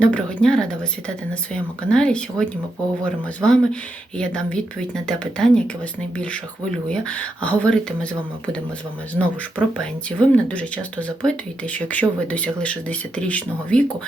Доброго дня, рада вас вітати на своєму каналі. Сьогодні ми поговоримо з вами і я дам відповідь на те питання, яке вас найбільше хвилює. А говорити ми з вами будемо з вами знову ж про пенсію. Ви мене дуже часто запитуєте, що якщо ви досягли 60-річного віку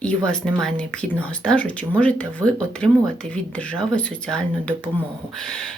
і у вас немає необхідного стажу, чи можете ви отримувати від держави соціальну допомогу?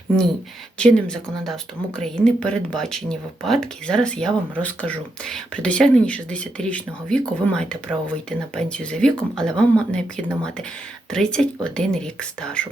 Ні, чинним законодавством України передбачені випадки, зараз я вам розкажу. При досягненні 60-річного віку ви маєте право вийти на пенсію за віком, але вам необхідно мати 31 рік стажу.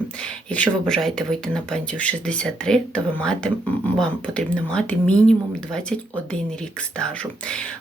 Якщо ви бажаєте вийти на пенсію в 63, то ви маєте, вам потрібно мати мінімум 21 рік стажу.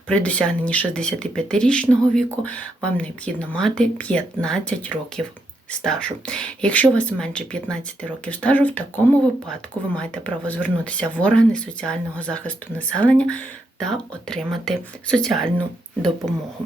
При досягненні 65-річного віку вам необхідно мати 15 років стажу. Якщо у вас менше 15 років стажу, в такому випадку ви маєте право звернутися в органи соціального захисту населення та отримати соціальну допомогу.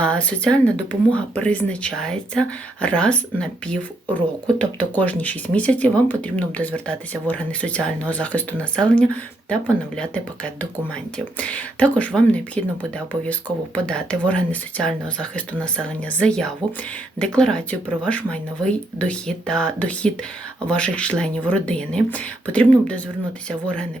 Соціальна допомога призначається раз на пів року, тобто кожні 6 місяців вам потрібно буде звертатися в органи соціального захисту населення та поновляти пакет документів. Також вам необхідно буде обов'язково подати в органи соціального захисту населення заяву, декларацію про ваш майновий дохід та дохід ваших членів родини. Потрібно буде звернутися в органи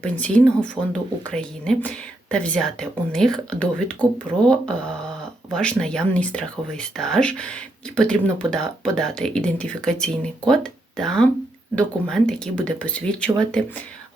Пенсійного фонду України та взяти у них довідку про е, ваш наявний страховий стаж, і потрібно подати ідентифікаційний код та документ, який буде посвідчувати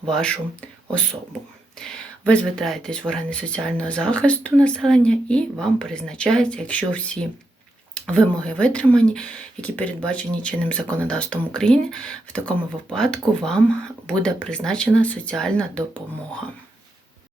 вашу особу. Ви звертаєтесь в органи соціального захисту населення і вам призначається, якщо всі вимоги витримані, які передбачені чинним законодавством України, в такому випадку вам буде призначена соціальна допомога.